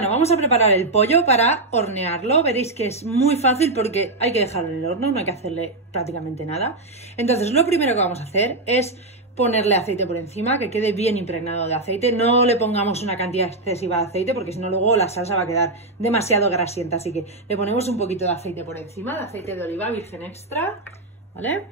Bueno, vamos a preparar el pollo para hornearlo. Veréis que es muy fácil porque hay que dejarlo en el horno, no hay que hacerle prácticamente nada. Entonces, lo primero que vamos a hacer es ponerle aceite por encima, que quede bien impregnado de aceite. No le pongamos una cantidad excesiva de aceite porque si no luego la salsa va a quedar demasiado grasienta. Así que le ponemos un poquito de aceite por encima, de aceite de oliva virgen extra, ¿vale?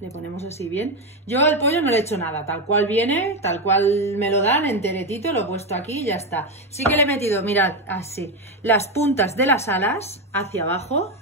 Le ponemos así bien. Yo al pollo no le he hecho nada, tal cual viene, tal cual me lo dan, enteretito, lo he puesto aquí y ya está. Sí que le he metido, mirad, así, las puntas de las alas hacia abajo,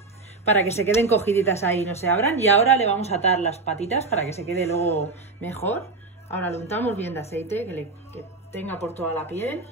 para que se queden cogiditas ahí no se abran. Y ahora le vamos a atar las patitas para que se quede luego mejor. Ahora lo untamos bien de aceite, que, le, tenga por toda la piel.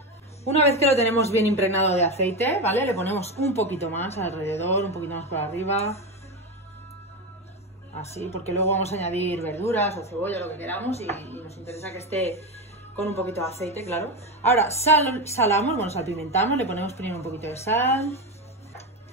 Una vez que lo tenemos bien impregnado de aceite, ¿vale? Le ponemos un poquito más alrededor, un poquito más por arriba. Así, porque luego vamos a añadir verduras o cebolla, lo que queramos, y, nos interesa que esté con un poquito de aceite, claro. Ahora salamos, bueno, salpimentamos, le ponemos primero un poquito de sal,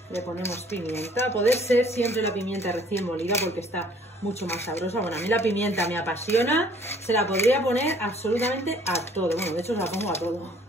le ponemos pimienta. Puede ser siempre la pimienta recién molida porque está mucho más sabrosa. Bueno, a mí la pimienta me apasiona. Se la podría poner absolutamente a todo. Bueno, de hecho se la pongo a todo.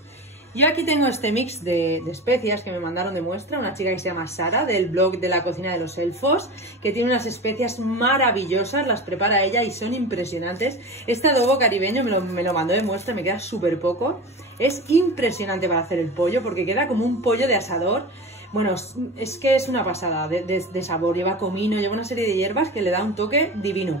Yo aquí tengo este mix de, especias que me mandaron de muestra, una chica que se llama Sara, del blog de la cocina de los elfos, que tiene unas especias maravillosas, las prepara ella y son impresionantes. Este adobo caribeño me lo, me lo mandó de muestra, me queda súper poco. Es impresionante para hacer el pollo, porque queda como un pollo de asador, bueno, es que es una pasada de, sabor. Lleva comino, lleva una serie de hierbas que le da un toque divino.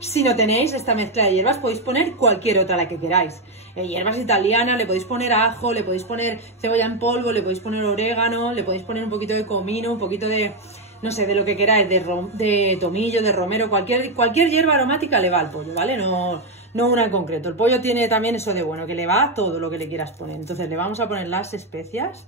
Si no tenéis esta mezcla de hierbas, podéis poner cualquier otra, la que queráis. Eh, hierbas italianas, le podéis poner ajo, le podéis poner cebolla en polvo, le podéis poner orégano, le podéis poner un poquito de comino, un poquito de, no sé, de lo que queráis, de, tomillo, de romero, cualquier, cualquier hierba aromática le va al pollo, ¿vale? No, no una en concreto. El pollo tiene también eso de bueno, que le va todo lo que le quieras poner. Entonces le vamos a poner las especias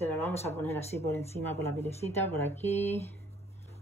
se la vamos a poner así por encima, por la pirecita, por aquí.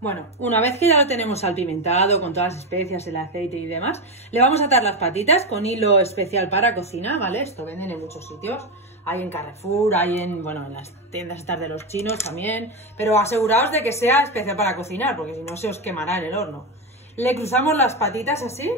Bueno, una vez que ya lo tenemos salpimentado con todas las especias, el aceite y demás, le vamos a atar las patitas con hilo especial para cocina, ¿vale? Esto venden en muchos sitios. Hay en Carrefour, hay en, bueno, en las tiendas estas de los chinos también. Pero aseguraos de que sea especial para cocinar, porque si no se os quemará en el horno. Le cruzamos las patitas así,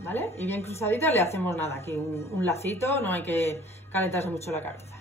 ¿vale? Y bien cruzadita le hacemos nada, aquí un lacito, no hay que calentarse mucho la cabeza.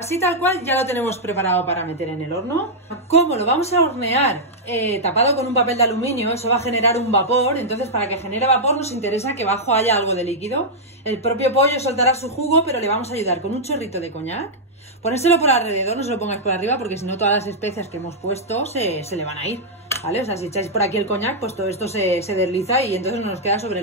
Así tal cual ya lo tenemos preparado para meter en el horno. Como lo vamos a hornear eh, tapado con un papel de aluminio, eso va a generar un vapor, entonces para que genere vapor nos interesa que bajo haya algo de líquido. El propio pollo soltará su jugo, pero le vamos a ayudar con un chorrito de coñac. Ponérselo por alrededor, no se lo pongáis por arriba, porque si no todas las especias que hemos puesto se, le van a ir. ¿Vale? O sea, si echáis por aquí el coñac, pues todo esto se, se desliza y entonces nos queda sobre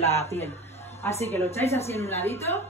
la piel. Así que lo echáis así en un ladito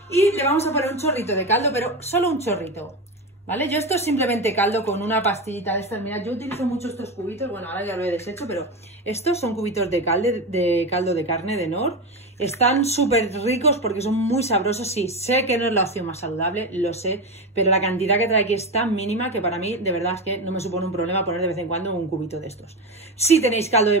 y le vamos a poner un chorrito de caldo, pero solo un chorrito. ¿Vale? Yo esto es simplemente caldo con una pastillita de estas. Mirad, yo utilizo mucho estos cubitos, bueno, ahora ya lo he deshecho, pero estos son cubitos de, caldo de, caldo de carne de Nor. Están súper ricos porque son muy sabrosos. Sí, sé que no es la opción más saludable, lo sé, pero la cantidad que trae aquí es tan mínima que para mí, de verdad, es que no me supone un problema poner de vez en cuando un cubito de estos. Si tenéis caldo de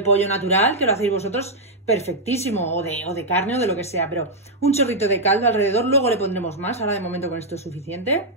pollo natural, que lo hacéis vosotros, perfectísimo, o de, o de carne o de lo que sea, pero un chorrito de caldo alrededor, luego le pondremos más, ahora de momento con esto es suficiente.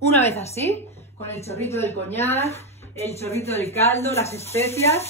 Una vez así, con el chorrito del coñac, el chorrito del caldo, las especias.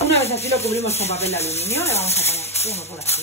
Una vez así lo cubrimos con papel de aluminio. Le vamos a poner uno por aquí.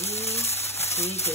Así que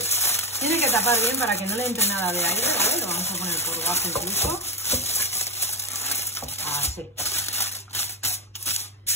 tiene que tapar bien para que no le entre nada de aire, ¿vale? Lo vamos a poner por debajo incluso. Así.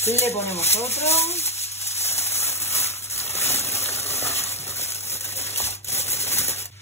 Le ponemos otro.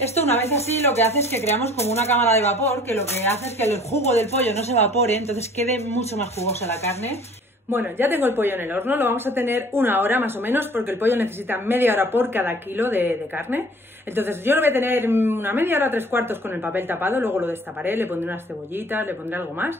Esto una vez así lo que hace es que creamos como una cámara de vapor, que lo que hace es que el jugo del pollo no se evapore, entonces quede mucho más jugosa la carne. Bueno, ya tengo el pollo en el horno, lo vamos a tener una hora más o menos, porque el pollo necesita media hora por cada kilo de, carne. Entonces yo lo voy a tener una media hora, tres cuartos con el papel tapado, luego lo destaparé, le pondré unas cebollitas, le pondré algo más.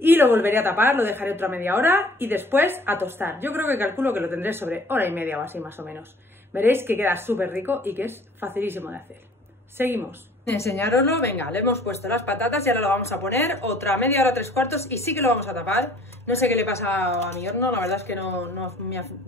Y lo volveré a tapar, lo dejaré otra media hora y después a tostar. Yo creo que calculo que lo tendré sobre hora y media o así más o menos. Veréis que queda súper rico y que es facilísimo de hacer. Seguimos. Enseñároslo, venga, le hemos puesto las patatas y ahora lo vamos a poner otra media hora, tres cuartos y sí que lo vamos a tapar. No sé qué le pasa a mi horno, la verdad es que no, no,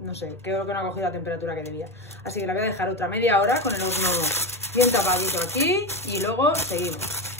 no sé, creo que no ha cogido la temperatura que debía. Así que la voy a dejar otra media hora con el horno bien tapadito aquí y luego seguimos.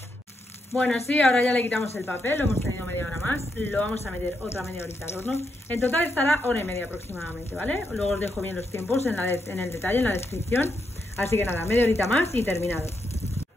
Bueno, sí, ahora ya le quitamos el papel, lo hemos tenido media hora más, lo vamos a meter otra media horita al horno. En total estará hora y media aproximadamente, ¿vale? Luego os dejo bien los tiempos en, la en el detalle, en la descripción. Así que nada, media horita más y terminado.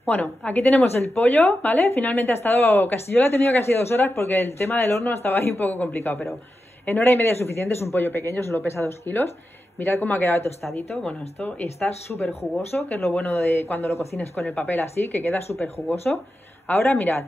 Bueno, aquí tenemos el pollo, ¿vale? Finalmente ha estado casi, yo lo he tenido casi dos horas porque el tema del horno estaba ahí un poco complicado, pero en hora y media es suficiente, es un pollo pequeño, solo pesa dos kilos. Mirad cómo ha quedado tostadito. Bueno, esto está súper jugoso, que es lo bueno de cuando lo cocines con el papel así, que queda súper jugoso. Ahora mirad,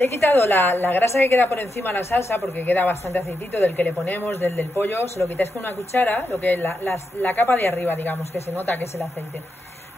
he quitado la, grasa que queda por encima de la salsa, porque queda bastante aceitito del que le ponemos, del pollo. Se lo quitáis con una cuchara, lo que la, la capa de arriba, digamos, que se nota que es el aceite.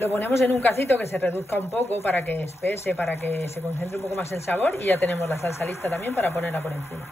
Lo ponemos en un cacito que se reduzca un poco para que espese, para que se concentre un poco más el sabor y ya tenemos la salsa lista también para ponerla por encima.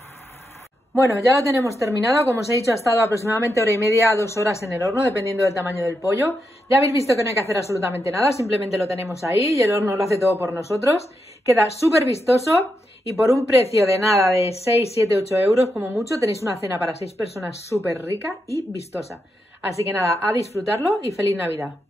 Bueno, ya lo tenemos terminado. Como os he dicho, ha estado aproximadamente hora y media a dos horas en el horno, dependiendo del tamaño del pollo. Ya habéis visto que no hay que hacer absolutamente nada, simplemente lo tenemos ahí y el horno lo hace todo por nosotros. Queda súper vistoso y por un precio de nada, de 6, 7, 8 euros como mucho, tenéis una cena para 6 personas súper rica y vistosa. Así que nada, a disfrutarlo y feliz Navidad.